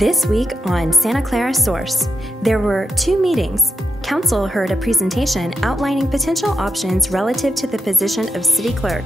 This week on Santa Clara Source, there were two meetings. Council heard a presentation outlining potential options relative to the position of city clerk.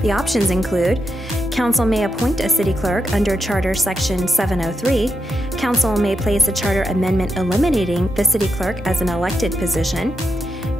The options include Council may appoint a city clerk under Charter Section 703. Council may place a charter amendment eliminating the city clerk as an elected position.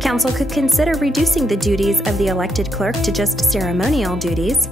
Council could consider reducing the duties of the elected clerk to just ceremonial duties.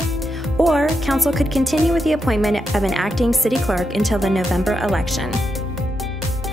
Or, Council could continue with the appointment of an acting city clerk until the November election.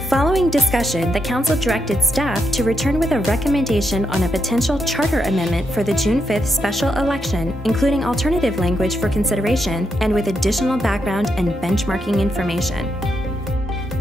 Following discussion, the Council directed staff to return with a recommendation on a potential charter amendment for the June 5th special election, including alternative language for consideration and with additional background and benchmarking information.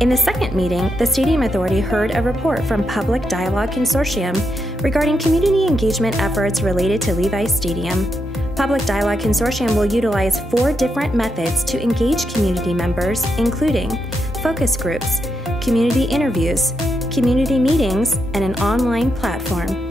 In the second meeting, the Stadium Authority heard a report from Public Dialogue Consortium regarding community engagement efforts related to Levi Stadium, Public Dialogue Consortium will utilize four different methods to engage community members, including focus groups, community interviews, community meetings, and an online platform.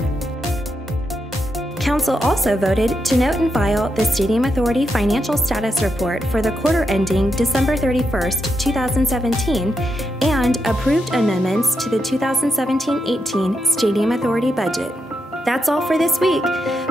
Council also voted to note and file the Stadium Authority Financial Status Report for the quarter ending December 31st, 2017, and approved amendments to the 2017 18 Stadium Authority budget. That's all for this week.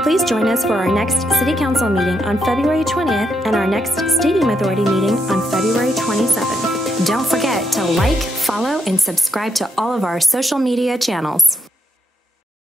Please join us for our next City Council meeting on February 20th and our next Stadium Authority meeting on February 27th. Don't forget to like, follow, and subscribe to all of our social media channels.